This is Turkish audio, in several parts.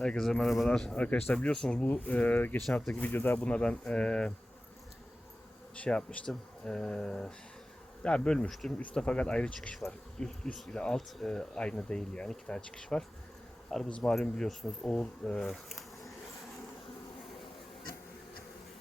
Herkese merhabalar. Arkadaşlar biliyorsunuz bu e, geçen haftaki videoda buna ben e, şey yapmıştım. E, ya bölmüştüm. Üstte fakat ayrı çıkış var. Üst, üst ile alt e, aynı değil yani. iki tane çıkış var. Arabız malum biliyorsunuz oğul e,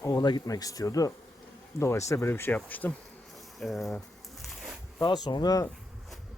oğula gitmek istiyordu. Dolayısıyla böyle bir şey yapmıştım. E, daha sonra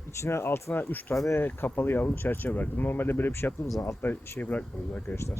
içine altına 3 tane kapalı yavru çerçeve bıraktım. Normalde böyle bir şey yaptığımız zaman altta şey bırakmıyoruz arkadaşlar.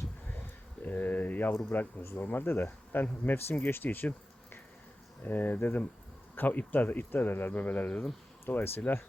Ee, yavru bırakmıyoruz normalde de. Ben mevsim geçtiği için ee, dedim iptal, iptal ederler memeler dedim. Dolayısıyla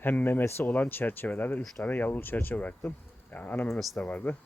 hem memesi olan çerçevelerde 3 tane yavru çerçeve bıraktım. Yani ana memesi de vardı.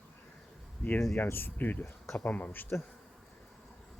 Yeni, yani sütlüydü. Kapanmamıştı.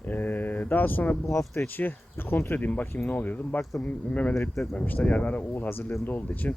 Ee, daha sonra bu hafta içi bir kontrol edeyim bakayım ne oluyordu. Baktım memeler iptal etmemişler. Yani ara oğul hazırlığında olduğu için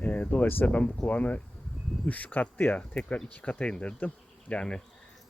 e, dolayısıyla ben bu kovanı 3 kattı ya tekrar 2 kata indirdim. Yani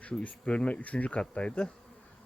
şu üst bölme 3. kattaydı.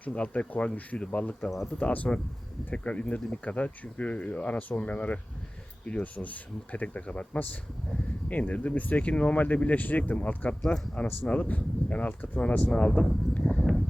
Çünkü altta kovan güçlüydü. Ballık da vardı. Daha sonra tekrar indirdim ilk kata. Çünkü anası olmayanları biliyorsunuz petek de kapatmaz. İndirdim. Üsttekini normalde birleştirecektim alt katla anasını alıp. Yani alt katın anasını aldım.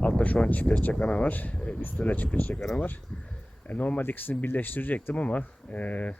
Altta şu an çiftleşecek ana var. E, Üstte de çiftleşecek ana var. E, Normalde ikisini birleştirecektim ama e,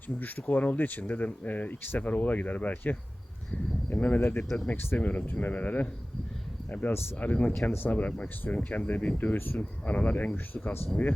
şimdi güçlü kovan olduğu için dedim e, iki sefer oğula gider belki. E, memeleri de iptal etmek istemiyorum tüm memeleri. Yani biraz arının kendisine bırakmak istiyorum. Kendileri bir dövüşsün, analar en güçlü kalsın diye.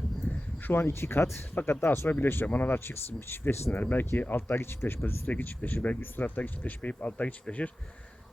Şu an iki kat fakat daha sonra birleşeceğim. Analar çıksın, bir çiftleşsinler. Belki alttaki çiftleşmez, üstteki çiftleşir. Belki üst taraftaki çiftleşmeyip alttaki çiftleşir.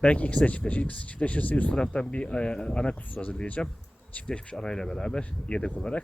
Belki ikisi de çiftleşir. İkisi çiftleşirse üst taraftan bir e, ana kutusu hazırlayacağım. Çiftleşmiş anayla beraber yedek olarak.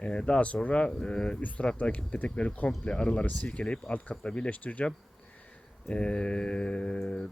E, daha sonra e, üst taraftaki petekleri komple arıları silkeleyip alt katla birleştireceğim.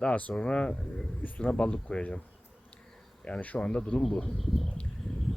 Daha sonra üstüne ballık koyacağım. Yani şu anda durum bu.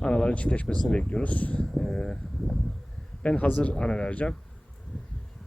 Anaların çiftleşmesini bekliyoruz. Ben hazır ana vereceğim.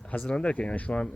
Hazır derken yani şu an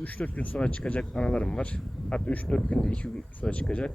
3-4 gün sonra çıkacak analarım var. Hatta 3-4 günde 2 gün sonra çıkacak.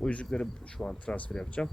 O yüzükleri şu an transfer yapacağım.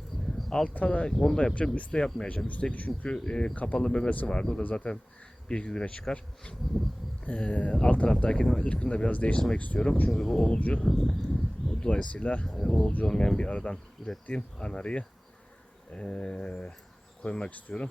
Altta da onu da yapacağım. Üste yapmayacağım. Üstteki çünkü e, kapalı memesi vardı. O da zaten bir iki güne çıkar. E, alt taraftakinin ırkını da biraz değiştirmek istiyorum. Çünkü bu oğulcu. Dolayısıyla e, oğulcu olmayan bir aradan ürettiğim anarıyı e, koymak istiyorum.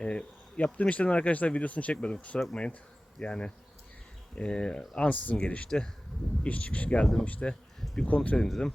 E, yaptığım işlerin arkadaşlar videosunu çekmedim. Kusura bakmayın. Yani e, ansızın gelişti. İş çıkışı geldim işte. Bir kontrol dedim.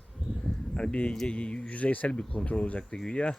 Hani bir yüzeysel bir kontrol olacaktı güya.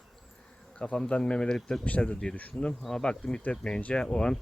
Kafamdan memeleri iptal etmişlerdir diye düşündüm. Ama baktım iptal etmeyince o an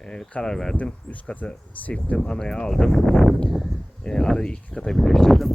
e, karar verdim. Üst katı silktim, anaya aldım. E, arayı iki kata birleştirdim.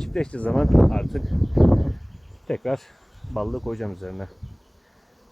Çiftleştiği zaman artık tekrar ballı koyacağım üzerine.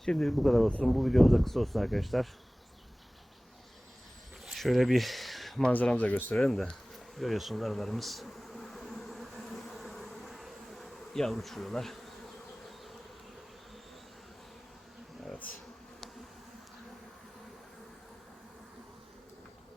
Şimdi bu kadar olsun. Bu videomuz da kısa olsun arkadaşlar. Şöyle bir manzaramıza gösterelim de. Görüyorsunuz arılarımız yavru uçuruyorlar. Evet.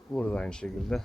Burada aynı şekilde.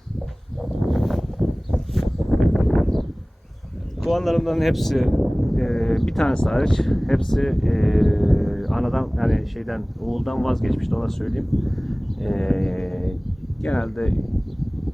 Kovanlarımdan hepsi e, bir tanesi hariç hepsi e, anadan yani şeyden oğuldan vazgeçmişti ona söyleyeyim. E, genelde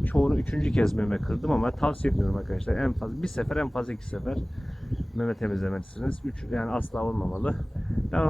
çoğunu üçüncü kez meme kırdım ama tavsiye etmiyorum arkadaşlar. En fazla bir sefer en fazla iki sefer meme temizlemelisiniz. Üç yani asla olmamalı. Ben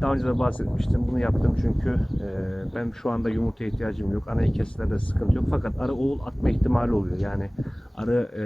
daha önce de bahsetmiştim. Bunu yaptım çünkü e, ben şu anda yumurta ihtiyacım yok. Ana ikeslerde sıkıntı yok. Fakat arı oğul atma ihtimali oluyor. Yani arı e,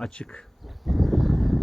açık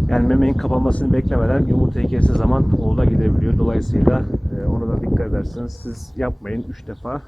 yani memenin kapanmasını beklemeden yumurta ikesi zaman oğula gidebiliyor. Dolayısıyla e, ona da dikkat edersiniz. Siz yapmayın 3 defa.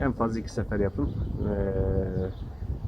En fazla 2 sefer yapın. E,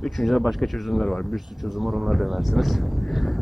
üçüncüde başka çözümler var. Bir sürü çözüm var onları denersiniz.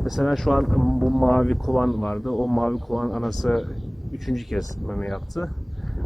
Mesela şu an bu mavi kovan vardı. O mavi kovan anası üçüncü kez meme yaptı.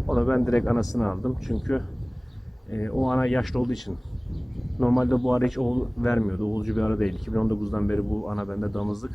Ona ben direkt anasını aldım. Çünkü e, o ana yaşlı olduğu için Normalde bu ara hiç oğul vermiyordu. Oğulcu bir ara değil. 2019'dan beri bu ana bende damızlık.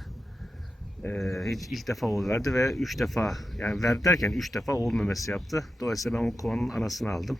Ee, hiç ilk defa oğul verdi ve 3 defa yani verdi derken 3 defa oğul memesi yaptı. Dolayısıyla ben o kovanın anasını aldım.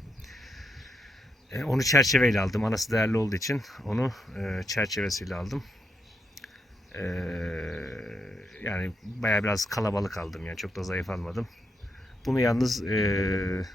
Ee, onu çerçeveyle aldım. Anası değerli olduğu için onu e, çerçevesiyle aldım. Ee, yani baya biraz kalabalık aldım yani çok da zayıf almadım. Bunu yalnız e,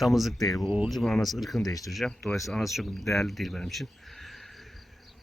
damızlık değil bu oğulcu. Bunun anası ırkını değiştireceğim. Dolayısıyla anası çok değerli değil benim için.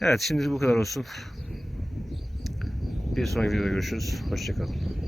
Evet şimdi bu kadar olsun. Bir sonraki videoda görüşürüz. Hoşçakalın.